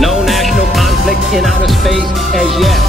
no national conflict in outer space as yet.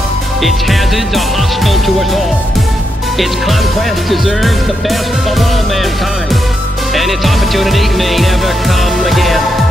Its hazards are hostile to us all. Its conquest deserves the best of all mankind, and its opportunity may never come again.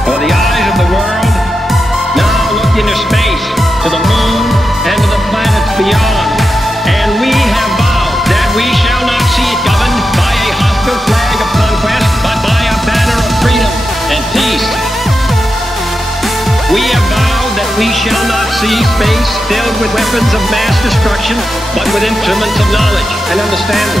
See space filled with weapons of mass destruction, but with instruments of knowledge and understanding.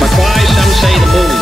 But why some say the moon?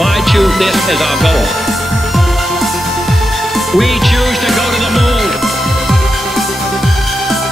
Why choose this as our goal? We choose to go to the moon.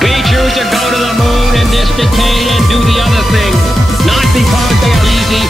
We choose to go to the moon in this decade and do the other things, not because they are easy,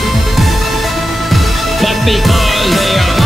but because they are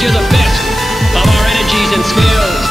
measure the best of our energies and skills.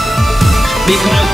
Because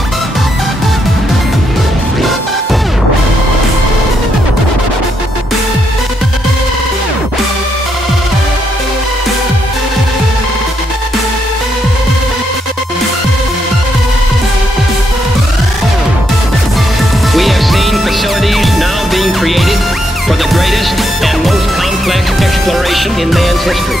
exploration in man's history.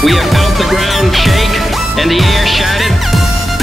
We have felt the ground shake and the air shattered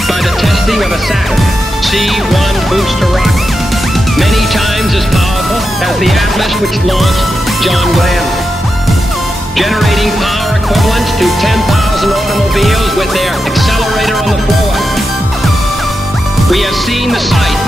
by the testing of a Saturn C-1 booster rocket, many times as powerful as the Atlas which launched John Glenn, generating power equivalent to 10,000 automobiles with their accelerator on the floor. We have seen the site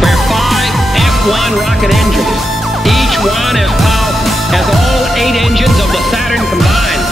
where five F-1 rocket engines, each one as powerful as all eight engines of the Saturn combined,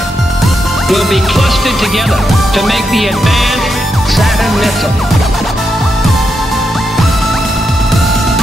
will be clustered together to make the advanced Saturn missile.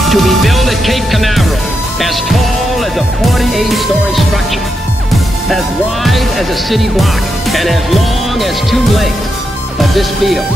To be built at Cape Canaveral, as tall as a 48-story structure, as wide as a city block, and as long as two lengths of this field.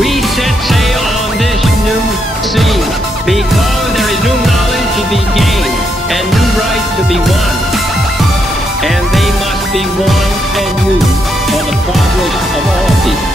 We set sail on this new scene because there is new knowledge to be gained and new rights to be won. And they must be won and used for the progress of all people.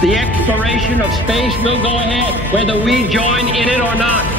The exploration of space will go ahead, whether we join in it or not.